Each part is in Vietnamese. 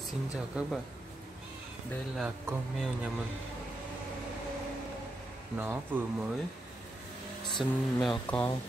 Xin chào các bạn. Đây là con mèo nhà mình. Nó vừa mới sinh mèo con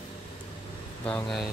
vào ngày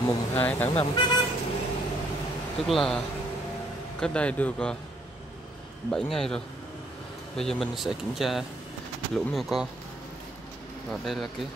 mùng 2 tháng 5 Tức là cách đây được à, 7 ngày rồi. Bây giờ mình sẽ kiểm tra lũ mèo con. Và đây là cái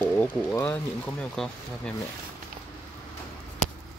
ổ của những con mèo con và mèo mẹ.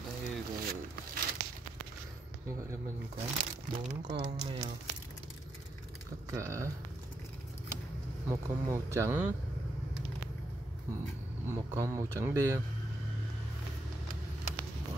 Đây rồi như vậy là mình có bốn con mèo. Tất cả một con màu trắng một con màu trắng đen.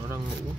Nó đang ngủ.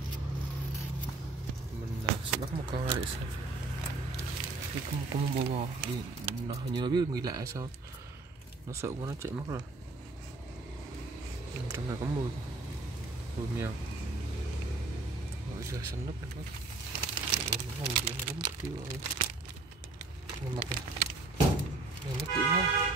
Mình à, sẽ bắt một con ra để xem. Cái con, con bò bò thì nó hình như nó biết người lạ sao. Nó sợ quá nó chạy mất rồi. Trong này có mùi mùi mèo giờ xanh nấp mất hồng gì nó mất tiêu rồi mặt này Nhìn mất tiêu quá.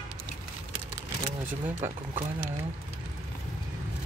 Đây là cho mấy bạn cùng coi nào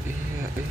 Ê, ê,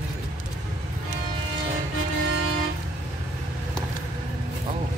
Oh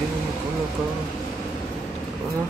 Ê, có nó có Có nó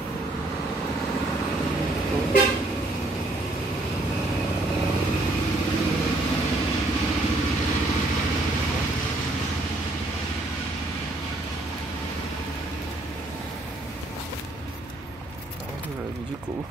rồi vị cũ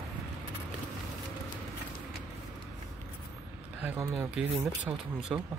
hai con mèo kia thì nấp sau thùng xốp à?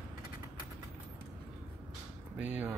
Bây giờ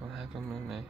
còn hai con mèo này.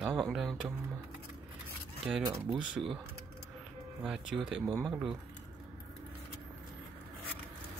Nó vẫn đang trong ờ, giai đoạn bú sữa và chưa thể mở mắt được.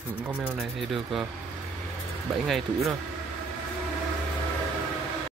Những con mèo này thì được ờ, 7 ngày tuổi rồi.